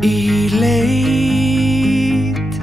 Í leit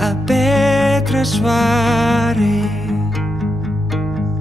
að betra svari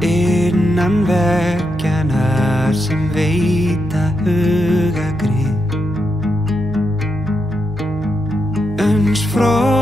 innan veggjana sem veita hugagrið uns frost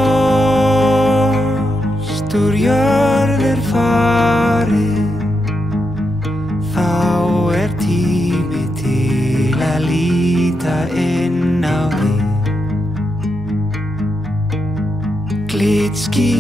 úr jörðir farið þá er tími til að líta inn glitský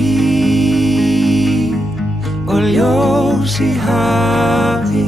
og ljós í hafi.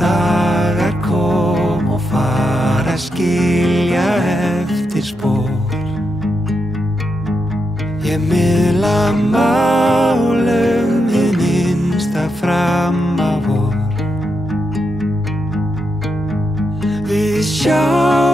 Dagar kom og fara skilja eftir spór ég miðla málum hið minnsta fram á vor. Við sjáum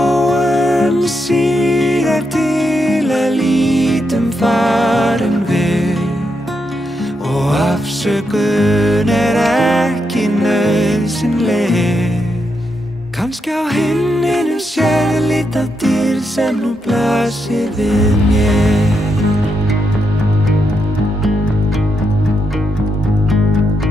lítum farin við. Og afsökun er ekki nöðsynleg Kanski á hinninum sér lítið dýr sem nú blasir við mér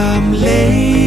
I'm late.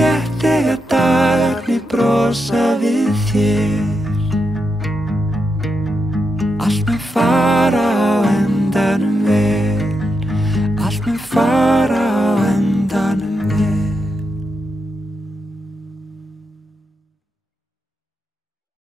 Rétt þegar dagarnir brosa við þér. Allt með fara